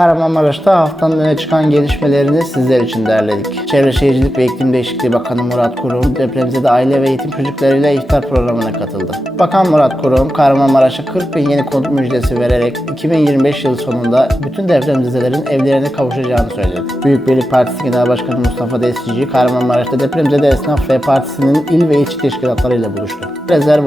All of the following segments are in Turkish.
Kahramanmaraş'ta haftanın öne çıkan gelişmelerini sizler için derledik. Çevre Şehircilik ve İklim Değişikliği Bakanı Murat Kurum, depremzede aile ve yetim çocuklarıyla iftar programına katıldı. Bakan Murat Kurum, Kahramanmaraş'a 40 bin yeni konut müjdesi vererek 2025 yılı sonunda bütün depremzedelerin evlerine kavuşacağını söyledi. Büyük Birlik Partisi Genel Başkanı Mustafa Destici, Kahramanmaraş'ta depremzede esnaf ve partisinin il ve ilçe teşkilatlarıyla buluştu. Rezerv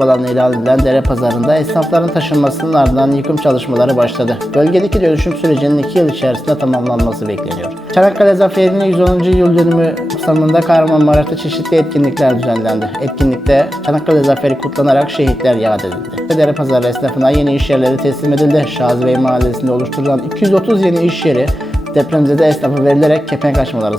alanı ilan edilen dere pazarında esnafların taşınmasının ardından yıkım çalışmaları başladı. Bölgedeki dönüşüm sürecinin 2 yıl içerisinde tamamlanması bekleniyor. Çanakkale Zaferi'nin 110. yıl dönümü kapsamında Kahramanmaraş'ta çeşitli etkinlikler düzenlendi. Etkinlikte Çanakkale Zaferi kutlanarak şehitler yad edildi. Dere pazarı esnafına yeni iş yerleri teslim edildi. Şazibey Mahallesi'nde oluşturulan 230 yeni iş yeri depremzede esnafa verilerek kepenk açmaları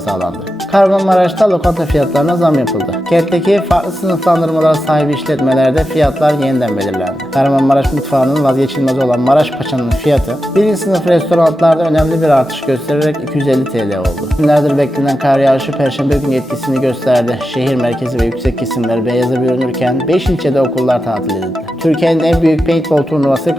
sağlandı. Kahramanmaraş'ta lokanta fiyatlarına zam yapıldı. Kentteki farklı sınıflandırmalara sahip işletmelerde fiyatlar yeniden belirlendi. Kahramanmaraş mutfağının vazgeçilmezi olan Maraş Paça'nın fiyatı birinci sınıf restoranlarda önemli bir artış göstererek 250 TL oldu. Günlerdir beklenen kar yağışı Perşembe günü etkisini gösterdi. Şehir merkezi ve yüksek kesimler beyaza bürünürken 5 ilçede okullar tatil edildi. Türkiye'nin en büyük paintball turnuvası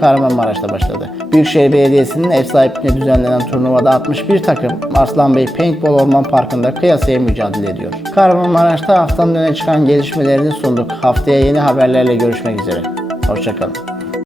Kahramanmaraş'ta başladı. Büyükşehir Belediyesi'nin ev sahipliğinde düzenlenen turnuvada 61 takım Arslan Bey Paintball Orman Parkı'nda kıyasaya mücadele ediyor. Kahramanmaraş'ta haftanın öne çıkan gelişmelerini sunduk. Haftaya yeni haberlerle görüşmek üzere. Hoşçakalın.